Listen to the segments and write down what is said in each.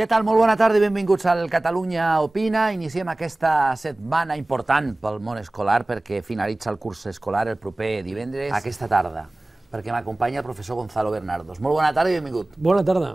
Què tal? Molt bona tarda i benvinguts al Catalunya Opina. Iniciem aquesta setmana important pel món escolar perquè finalitza el curs escolar el proper divendres, aquesta tarda, perquè m'acompanya el professor Gonzalo Bernardos. Molt bona tarda i benvingut. Bona tarda.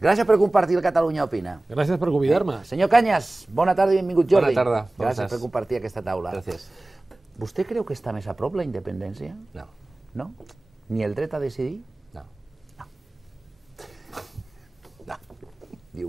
Gràcies per compartir el Catalunya Opina. Gràcies per convidar-me. Senyor Canyes, bona tarda i benvingut, Jordi. Bona tarda. Gràcies estàs? per compartir aquesta taula. Gràcies. Vostè creu que està més a prop la independència? No, No? Ni el dret a decidir?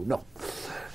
No.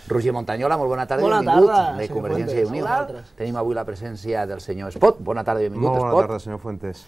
Roger Montanyola, molt bona tarda Bona i benvingut. tarda, de Convergència i Fuentes. Unió. Vosaltres. Tenim avui la presència del senyor Espot. Bona tarda i benvingut, Molt bona Espot. tarda, senyor Fuentes.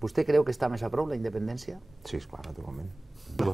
Vostè creu que està més a prop la independència? Sí, esclar, naturalment.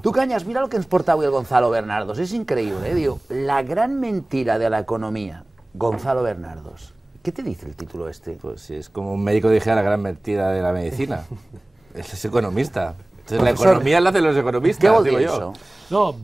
Tu, Canyes, mira el que ens porta avui el Gonzalo Bernardos. És increïble, eh? Diu, la gran mentira de la economía, Gonzalo Bernardos. ¿Qué te dice el título este? Pues si es como un médico dijera la gran mentira de la medicina. Él es economista. Entonces la economía la hacen los economistas, vol digo yo. això? No,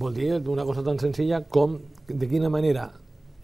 vol dir una cosa tan senzilla com de quina manera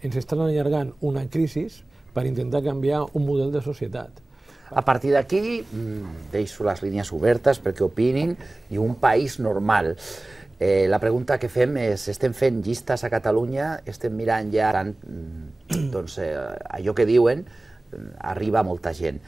ens estan allargant una crisi per intentar canviar un model de societat. A partir d'aquí, mm, deixo les línies obertes perquè opinin, i un país normal. Eh, la pregunta que fem és, estem fent llistes a Catalunya, estem mirant ja mm, doncs, eh, allò que diuen, mm, arriba molta gent.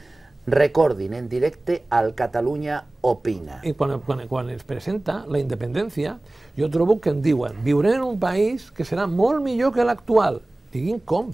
Recordin en directe al Catalunya Opina. I quan, quan, quan es presenta la independència, jo trobo que em diuen viurem en un país que serà molt millor que l'actual. Diguin com.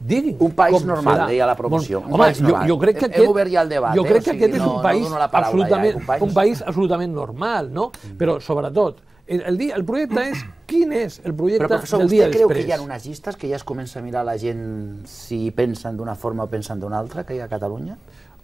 Diguin Un país com normal, serà. deia la promoció. Un Home, país jo, normal. jo crec que Hem- hem aquest, obert ja el debat, jo eh? crec O que sigui, aquest és no- un no país, dono la paraula absolutament, ja, eh, companys? un país absolutament normal, no? Però, sobretot, el, el, dia, el projecte és quin és el projecte Però, professor, del vostè dia creu després. que hi ha unes llistes que ja es comença a mirar la gent si pensen d'una forma o pensen d'una altra, que hi ha a Catalunya?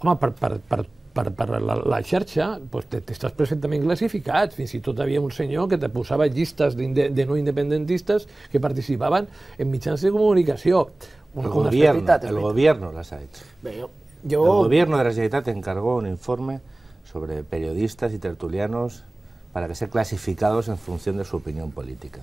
Home, per, per, per, per, per la, la xarxa pues, te- t'estàs perfectament classificat. Fins i tot havia un senyor que te posava llistes d'inde- de no independentistes que participaven en mitjans de comunicació. El Una- gobierno, veritat, és el gobierno las ha hecho. Bé, jo, El jo gobierno de la Generalitat encargó un informe sobre periodistas y tertulianos para que sean clasificados en función de su opinión política.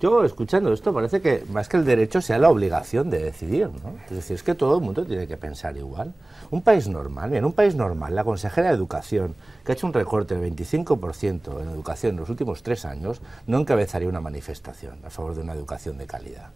Yo, escuchando esto, parece que más que el derecho sea la obligación de decidir, ¿no? Es decir, es que todo el mundo tiene que pensar igual. Un país normal, en un país normal, la consejera de Educación, que ha hecho un recorte del 25% en educación en los últimos tres años, no encabezaría una manifestación a favor de una educación de calidad.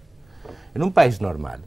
En un país normal,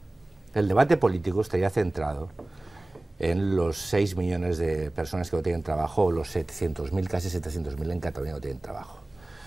el debate político estaría centrado en los 6 millones de personas que no tienen trabajo, o los 700.000, casi 700.000 en Cataluña no tienen trabajo.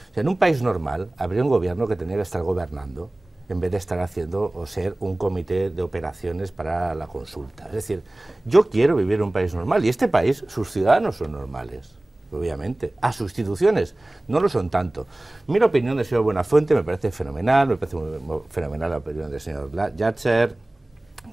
O sea, en un país normal habría un gobierno que tendría que estar gobernando en vez de estar haciendo o ser un comité de operaciones para la consulta. Es decir, yo quiero vivir en un país normal y este país, sus ciudadanos son normales, obviamente. A sus instituciones no lo son tanto. Mi opinión del señor Buenafuente me parece fenomenal, me parece muy- muy fenomenal la opinión del señor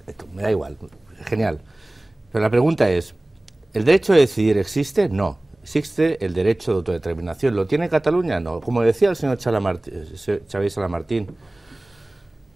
esto, me da igual, genial. Pero la pregunta es, ¿el derecho de decidir existe? No. ¿Existe el derecho de autodeterminación? ¿Lo tiene Cataluña? No. Como decía el señor Chalamartín, Xavier Salamartín,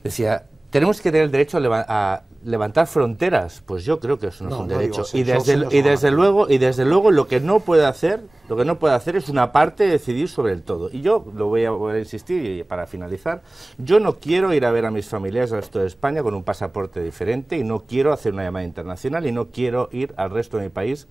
decía, tenemos que tener el derecho a levantar fronteras. Pues yo creo que eso no, No, es un no derecho. digo y desde, y luego, y desde luego lo que no puede hacer, lo que no puede hacer es una parte decidir sobre el todo. Y yo lo voy a, voy a insistir y para finalizar, yo no quiero ir a ver a mis familiares al resto de España con un pasaporte diferente y no quiero hacer una llamada internacional y no quiero ir al resto de mi país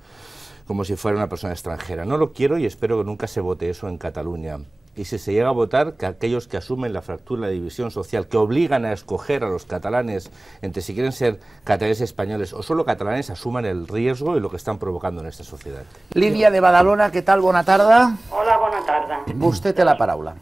como si fuera una persona extranjera. No lo quiero y espero que nunca se vote eso en Cataluña. Y si se llega a votar, que aquellos que asumen la fractura, la división social, que obligan a escoger a los catalanes entre si quieren ser catalanes españoles o solo catalanes, asuman el riesgo y lo que están provocando en esta sociedad. Lídia de Badalona, què tal? Bona tarda. Hola, bona tarda. Vostè té la paraula.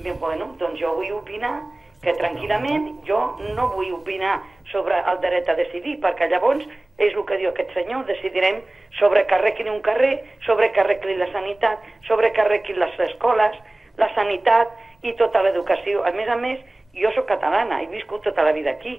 Bé, bueno, doncs jo vull opinar que tranquil·lament jo no vull opinar sobre el dret a decidir, perquè llavors és el que diu aquest senyor, decidirem sobre que arreglin un carrer, sobre que arreglin la sanitat, sobre que arreglin les escoles, la sanitat i tota l'educació. A més a més, jo sóc catalana, he viscut tota la vida aquí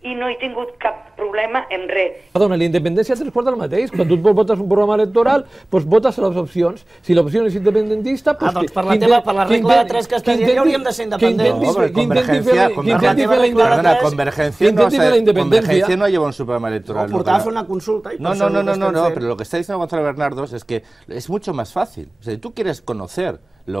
i no he tingut cap problema en res. Perdona, la independència porta el mateix. Quan tu votes un programa electoral, doncs votes les opcions. Si l'opció és independentista... Ah, Doncs per la teva- per la que regla de intenti- tres que que estaria, ja intenti- hauríem de ser que independents. intenti No, la- convergencia, Perdona, convergencia no, la convergencia no lleva un programa electoral. no, a una consulta No, pero lo que está diciendo Gonzalo Bernardos es que es mucho más fácil. O sea, si tú quieres conocer la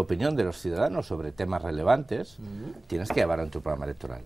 opinión de los ciudadanos sobre temas relevantes, tienes que llevar en tu programa electoral.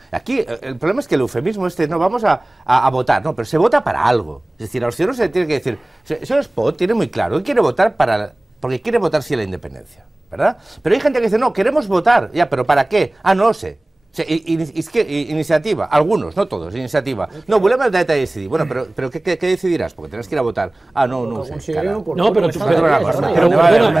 Aquí eh, el problema es que el eufemismo este, no, vamos a, a- a votar, no, pero se vota para algo. Es decir, a los ciudadanos se les tiene que decir, se- señor Spot tiene muy claro, él quiere votar para, porque quiere votar sí a la independencia, ¿verdad? Pero hay gente que dice, no, queremos votar, ya, pero ¿para qué? Ah, no lo sé. O sigui, i, i, és que, i, iniciativa, algunos, no todos, iniciativa. No, volem el dret a decidir. Bueno, però, però què, què, què decidiràs? Perquè tens que ir a votar. Ah, no, no ho sé. Cara. oportú, No, però, tu, però, però, permeteu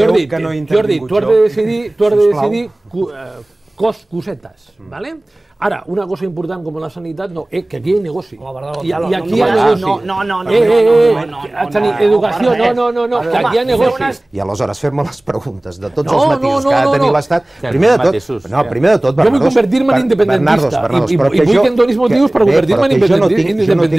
Jordi, que no he Jordi, tu has de decidir, tu has de decidir eh, cos, cosetes, ¿vale? Ara, una cosa important com la sanitat, no, eh, que aquí hi ha negoci. Home, perdó, I, i aquí no, hi ha no, negoci. no, no, no, no, eh, no, eh, eh, no, no, a no, educació, no, no, no, no, que aquí hi ha negoci. I aleshores fer-me les preguntes de tots No, els matisos no, que ha de tenir no. l'Estat. Primer de tot, no, primer de tot, Jo vull convertir-me en independentista. Bernardos, Bernardos, I- vull que em donis motius per convertir-me en però que jo no tinc- independenti- jo no tinc la-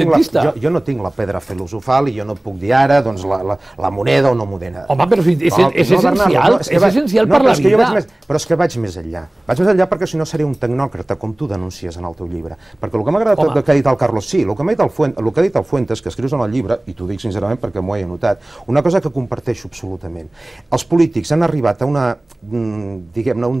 independentista. Jo, no tinc la pedra filosofal i jo no et puc dir ara doncs, la, la, la moneda o no moneda. Home, però és- essencial, és essencial per però la és que jo vida. vaig Més, però és que vaig més enllà. Vaig més enllà perquè si no seré un tecnòcrata, com tu denuncies en el teu llibre. Perquè el que m'ha agradat Home. del que ha dit el Carlos, sí, el que m'ha dit el, Fuent, el que ha dit el Fuentes, que escrius en el llibre, i t'ho dic sincerament perquè m'ho he anotat, una cosa que comparteixo absolutament. Els polítics han arribat a una, mm, diguem-ne, un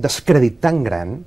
descrèdit tan gran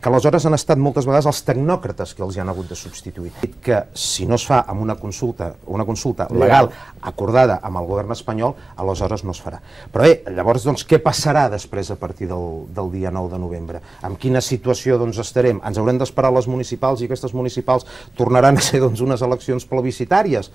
que aleshores han estat moltes vegades els tecnòcrates que els han hagut de substituir. Que si no es fa amb una consulta, una consulta legal acordada amb el govern espanyol, aleshores no es farà. Però bé, llavors, doncs, què passarà després a partir del, del dia 9 de novembre? En quina situació doncs, estarem? Ens haurem d'esperar les municipals i aquestes municipals tornaran a ser doncs, unes eleccions plebiscitàries?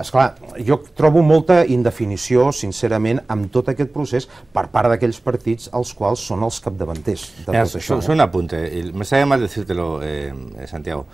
Esclar, jo trobo molta indefinició, sincerament, amb tot aquest procés per part d'aquells partits als quals són els capdavanters de Mira, tot això. son un apunte, me sabe mal decírtelo, eh, eh, Santiago.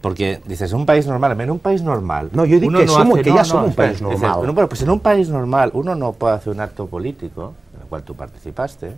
Porque dices, un país normal, en un país normal. No, yo digo que somos- que ya no, somos un país normal. bueno, bueno, pues en un país normal uno no puede hacer un acto político, en el cual tú participaste,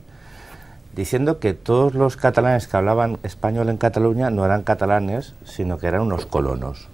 diciendo que todos los catalanes que hablaban español en Cataluña no eran catalanes, sino que eran unos colonos.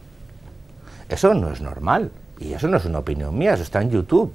Eso no es normal. Y eso no es una opinión mía, eso está en YouTube.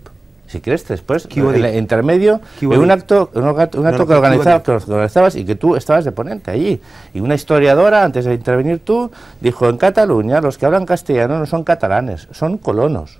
Si quieres, después, en el intermedio, en un acto, un acto, un No, acto no, que, organizaba, que organizabas y que tú estabas de ponente allí. Y una historiadora, antes de intervenir tú, dijo, en Cataluña los que hablan castellano no son catalanes, son colonos.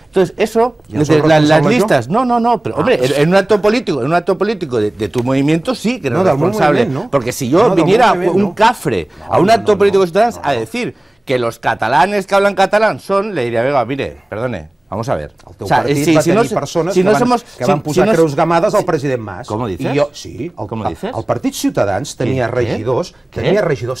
Entonces, eso, ¿Y eso desde es la- las yo? listas, no, no, no, pero hombre, en, en un acto político, en un acto político de, de tu movimiento sí que eres No, responsable. no. Porque si yo viniera un cafre a un acto político de Ciudadanos no, a decir que los catalanes que hablan catalán son, le diría, venga, mire, perdone, vamos a ver. El teu partit si- va si tenir se- persones si que, no van, somos- que si- van si posar no- creus gamades si- al president Mas. Com dices? I jo, sí, el, Com dices? el Partit Ciutadans tenia Què? regidors, Què? tenia regidors,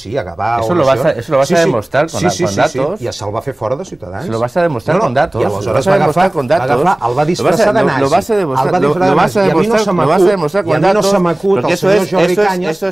sí, a Gavà Eso o lo no vas a- eso lo vas sí, a sí. demostrar con sí, la- sí, con sí, datos. Sí, ja se'l va fer fora de Ciutadans. Se lo vas a demostrar con datos. I aleshores va demostrar agafar, con va datos. agafar, el va Lo vas a- disfressar de lo- nazi. lo vas a demostrar- el lo- vas a. I no demostrar- se lo vas a m'acut, demostrar i con a mi no datos, se m'acut el senyor Jordi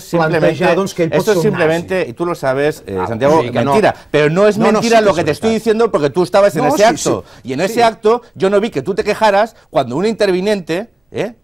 simplemente, plantejar doncs, que ell pot eso es ser un simplemente, nazi. y tú lo sabes, eh, Ah, Santiago, sí, no. mentira. Pero no es No, no, mentira sí lo que te estoy diciendo porque tú estabas en No, ese sí, acto. sí. Y en ese Acto yo no vi que tú te quejaras cuando un interviniente, ¿eh?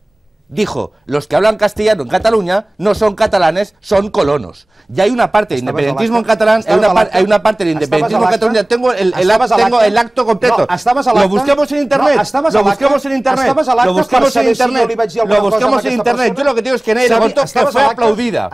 Dijo, los que hablan castellano en Cataluña no son catalanes, son colonos. Y hay una parte de independentismo en catalán, hay una, al par- acte? hay una parte Estabas independentismo en? Cataluña. Tengo el, el, tengo acto completo. No, lo busquemos en internet. No, lo busquemos en internet. Lo busquemos en si internet. lo busquemos en internet. Yo lo que digo es que Sabi- contó que fue aplaudida.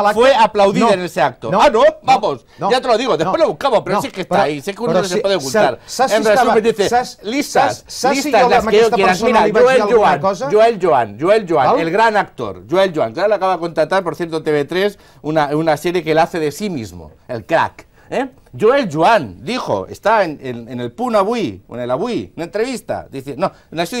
Fue aplaudida No. en ese acto. Ah, no, vamos. Ya te lo digo. Después lo buscamos, pero sí que está ahí. Sé que uno no se puede ocultar. En resumen, dice, listas, listas las que yo quieras. Mira, Joel Joan? Joel Joan, Joel Joan, Val? el gran actor, Joel Joan, que ahora le acaba de contratar, por cierto, TV3, una, una serie que él hace de sí mismo, el crack. ¿eh? Joel Joan dijo, está en, en- en el Punt Avui, o en el Avui, una entrevista, dice, no, en Acción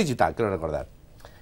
Digital, quiero recordar.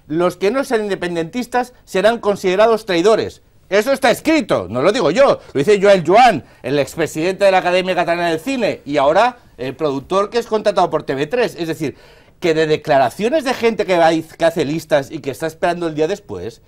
Los que no sean independentistas serán considerados traidores. Eso está escrito, no lo digo yo, lo dice Joel Joan, el expresidente de la Academia Catalana del Cine y ahora el productor que es contratado por TV3. Es decir, que de declaraciones de gente que, va, que hace listas y que está esperando el día después,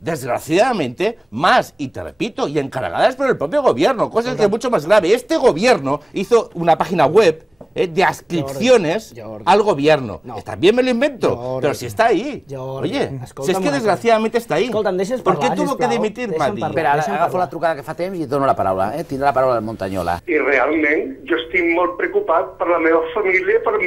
desgraciadamente, más, y te repito, y encargadas por el propio gobierno, cosa que es mucho más grave. Este gobierno hizo una página web eh, de ascripciones Jordi. al gobierno. No. También me lo invento, Jordi. pero si está ahí. Jordi, Oye, si es que una desgraciadamente está ahí. Escolta'm, deixa'ns ¿Por qué parlar, tuvo que dimitir parlar. Espera, ara agafo la trucada que fa temps i dono la paraula. Eh? Tindrà la paraula el Montanyola. i realment jo estic molt preocupat per la meva família, per el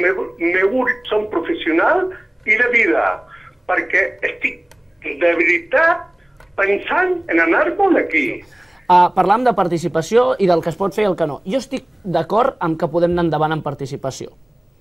meu, meu horitzó professional i de vida, perquè estic de veritat pensant en anar-me'n d'aquí. Uh, parlam de participació i del que es pot fer i el que no. Jo estic d'acord amb que podem anar endavant en participació.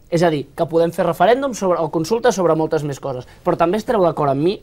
És a dir, que podem fer referèndums sobre, o consultes sobre moltes més coses. Però també estareu d'acord amb mi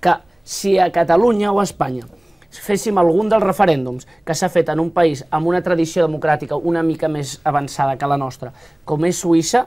que si a Catalunya o a Espanya féssim algun dels referèndums que s'ha fet en un país amb una tradició democràtica una mica més avançada que la nostra, com és Suïssa,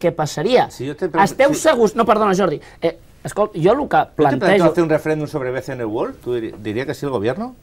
què passaria? Si jo te pregun- Esteu si- segurs... No, perdona, Jordi. Eh, escolta, jo el que ¿No te planteó plantejo... hacer un referéndum sobre BCN World? ¿Tú diri- diría que sí el gobierno?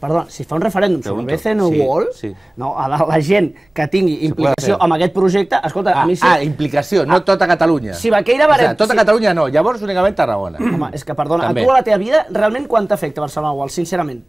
Perdona, si fa un referèndum sobre. BCN Sí, World, sí. no, a la, la gent que tingui implicació amb aquest projecte, escolta, Ah, a mi sí... ah, implicació, no tota Catalunya. Si Baqueira O Baret- sigui, tota si- Catalunya no, llavors únicament Tarragona. Home, és que, perdona, També. a tu a la teva vida realment quant t'afecta Barcelona World, sincerament?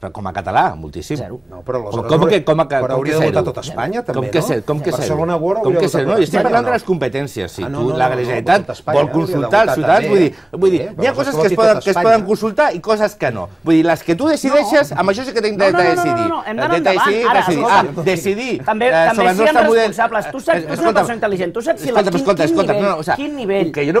Com a català, moltíssim. Zero. No, però aleshores com, que, com, a, però com hauria que de votar tot Espanya, també, com que no? Zero, com que? Barcelona World com hauria que de votar No, estic parlant de les competències. Si Ah, no, tu, no, la Generalitat vol consultar els ciutadans, vull dir, vull dir, Eh, hi ha coses que es, poden, que es poden consultar i coses que no. Vull dir, les que tu decideixes, amb això sí que tens No, dret a no, no, decidir. no, no, hem d'anar endavant. decidir, Ara, decidir, ah, decidir També, eh, també sobre el nostre model... responsables. Tu, saps, tu ets una persona intel·ligent. Tu saps si la, quin, escolta, escolta, nivell, no, o sigui, quin nivell que jo no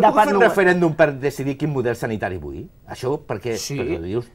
puc fer un referèndum per decidir quin model sanitari vull. Això perquè... Sí,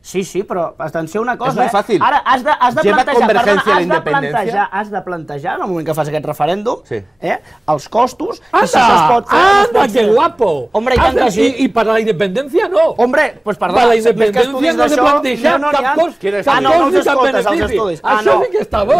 sí, sí, però atenció a una cosa, muy eh? fácil. Ara has de, has de Lleva plantejar, perdona, a la has de plantejar, has de plantejar en el moment que fas aquest referèndum, Sí. eh, els costos, i ¡Anda! si això es pot fer, ¡Anda, fer. guapo! Hombre, i tant Anda, que sí. y, y para la independencia no. Hombre, pues perdona, Para la que estudis no se planteja no, no cap cos, Quieres cap Ah, no, no els cap benefici. Ah, Això no. sí que està bo.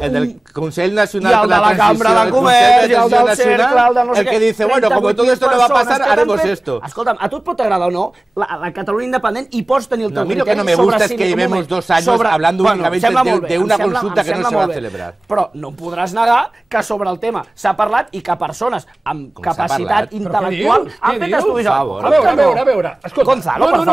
El del Consell Nacional de la la de el Comerç, Consell i el del Nacional, Cercle, el de no sé el que dice, bueno, como todo esto no va a 38.000 pasar, que haremos esto. Escolta'm, a tu et pot agradar o no la, la Catalunya independent i pots tenir el No, teu a mí lo que criteri no me sobre gusta es si- que un moment, dos años hablando em únicamente de- bé, de una sembla- consulta em que no se va a celebrar. Però no podràs negar que sobre el tema s'ha parlat i que persones amb Com capacitat intel·lectual han fet estudis... Per. A veure, a veure, a no? veure. Escolta, Gonzalo, no, per no, no,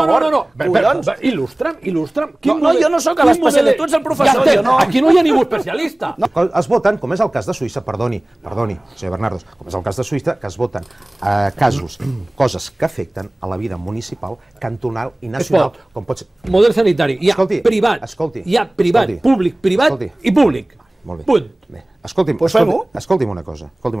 favor. No, no, no. Per- per- Collons. per- Il·lustra'm, il·lustra'm. No, no, jo no sóc quin l'especialista, model- tu ets el professor, Ja jo no. Aquí no hi ha ningú especialista. No, es voten, com és el cas de Suïssa, perdoni, perdoni, senyor Bernardos, com és el cas de Suïssa, que es voten eh, casos, coses que afecten a la vida municipal, cantonal i nacional, com pot ser... Model sanitari. Hi ha Escolti, privat. escolti, Hi ha privat, escolti. públic, privat Escolti. i públic. Molt bé. Punt. Bé. Escolti'm, Pues escolti, fem-ho. escolti'm una cosa, escolti'm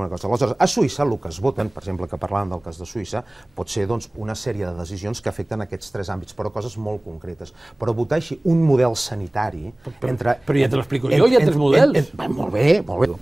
una cosa. Aleshores, a Suïssa el que es voten, per exemple, que parlàvem del cas de Suïssa, pot ser doncs, una sèrie de decisions que afecten aquests tres àmbits, però coses molt concretes. Però votar així un model sanitari entre... però ja te l'explico jo, hi ha tres models. va, molt bé, molt bé.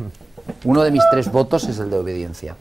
Uno de mis tres votos es el de obediencia.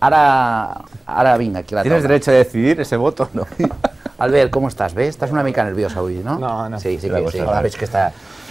Ahora, ahora venga, aquí la ¿Tienes taula. derecho a decidir ese voto no? Albert, ¿cómo estás? ¿Ves? Estás una mica nerviosa avui, no? No, no. Sí, sí, que, sí. va. Veig que està...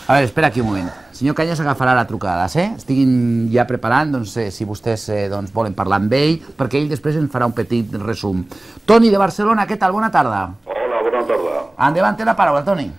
A veure, espera aquí un moment. Senyor Canyes agafarà la trucada, eh? Estiguin ja preparant, doncs, eh, si vostès eh, doncs, volen parlar amb ell, perquè ell després ens farà un petit resum. Toni de Barcelona, què tal? Bona tarda. Hola, bona tarda. Endavant té la paraula, Toni.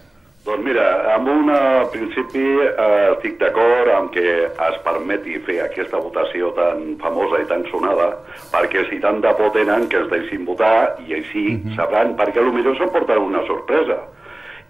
Doncs mira, amb un eh, principi eh, estic d'acord amb que es permeti fer aquesta votació tan famosa i tan sonada, perquè si tant de por tenen que es deixin votar i així sabran, perquè potser s'emportaran una sorpresa.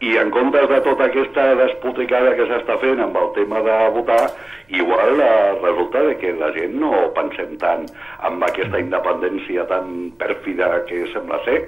I en comptes de tota aquesta despoticada que s'està fent amb el tema de votar, igual eh, resulta de que la gent no pensem tant amb aquesta independència tan pèrfida que sembla ser.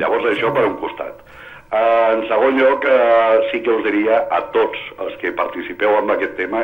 Llavors això per un costat. Uh, en segon lloc, uh, sí que us diria a tots els que participeu en aquest tema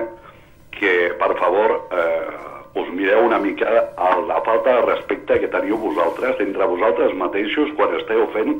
que, per favor, uh, us mireu una mica a la falta de respecte que teniu vosaltres entre vosaltres mateixos quan esteu fent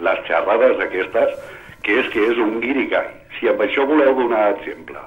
les xerrades aquestes, que és que és un guirigall. Si amb això voleu donar exemple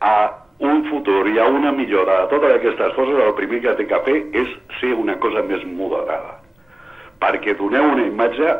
a un futur i a una millora de totes aquestes coses, el primer que té que fer és ser una cosa més moderada. Perquè doneu una imatge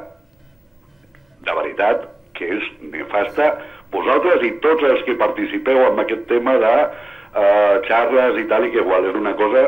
de veritat, que és nefasta, vosaltres i tots els que participeu en aquest tema de eh, xarles i tal, i que igual és una cosa,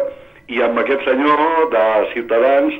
i amb aquest senyor de Ciutadans,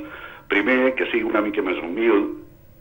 primer que sigui una mica més humil,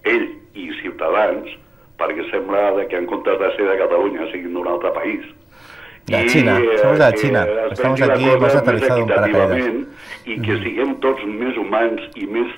ell i Ciutadans, perquè sembla de que en comptes de ser de Catalunya siguin d'un altre país. De I, China, eh, somos de la China. es Estamos la aquí, hemos aterrizado en paracaídas. I que siguem tots més humans i més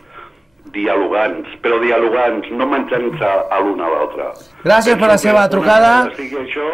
dialogants, però dialogants, no menjant-se a l'un a l'altre. Gràcies per la Penso seva que trucada. Vegada sigui això,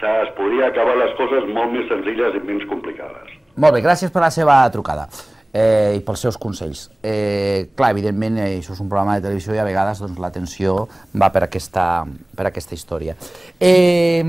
es podria acabar les coses molt més senzilles i menys complicades. Molt bé, gràcies per la seva trucada eh, i pels seus consells. Eh, clar, evidentment, eh, això és un programa de televisió i a vegades doncs, l'atenció va per aquesta, per aquesta història. Eh,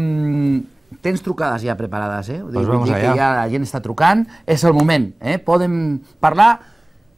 tens trucades ja preparades, eh? Pues vull dir que ja la gent està trucant, és el moment, eh? Poden parlar,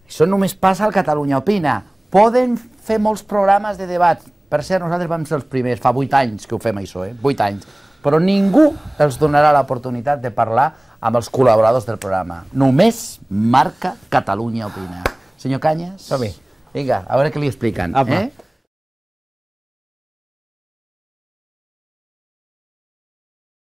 això només passa al Catalunya Opina, poden fer molts programes de debat, per cert, nosaltres vam ser els primers, fa 8 anys que ho fem això, eh? 8 anys, però ningú els donarà l'oportunitat de parlar amb els col·laboradors del programa. Només marca Catalunya Opina. Senyor Canyes? Som-hi. Vinga, a veure què li expliquen. Apa. Eh?